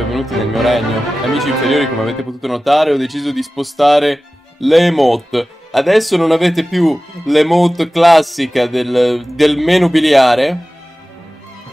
benvenuti nel mio regno. Amici inferiori, come avete potuto notare, ho deciso di spostare le emote. Adesso non avete più l'emote classica del, del menu biliare.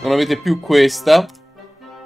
Non avete più questa.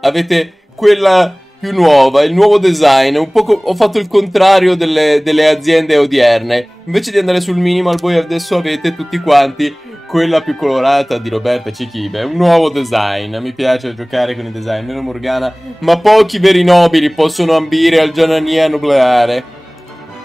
Avete quella più nuova, il nuovo design. Un po ho fatto il contrario delle, delle aziende odierne. Invece di andare sul minimal, voi adesso avete tutti quanti quella più colorata di Roberta Cichibe. Un nuovo design. Mi piace giocare con i design. Meno Morgana. Ma pochi veri nobili possono ambire al Gianania nucleare.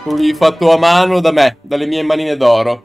Quello fatto a mano da me, dalle mie manine d'oro.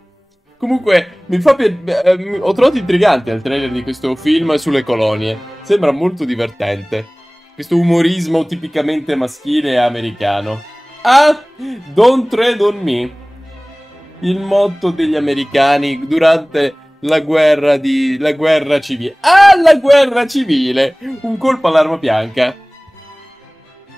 Comunque, mi fa eh, ho trovato intrigante il trailer di questo film sulle colonie. Sembra molto divertente. Questo umorismo tipicamente maschile e americano. Ah, don't tread on me. Il motto degli americani durante la guerra di... la guerra civile. Ah, la guerra civile! Un colpo all'arma bianca.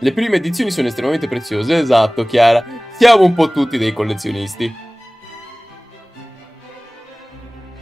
Le prime edizioni sono estremamente preziose, esatto, Chiara. Siamo un po' tutti dei collezionisti.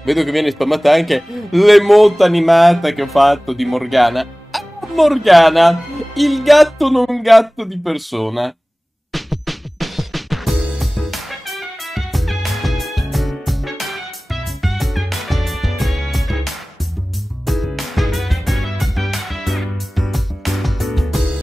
Vedo che viene spammata anche l'emote animata che ho fatto di Morgana. Ah, Morgana! Il gatto non gatto di persona.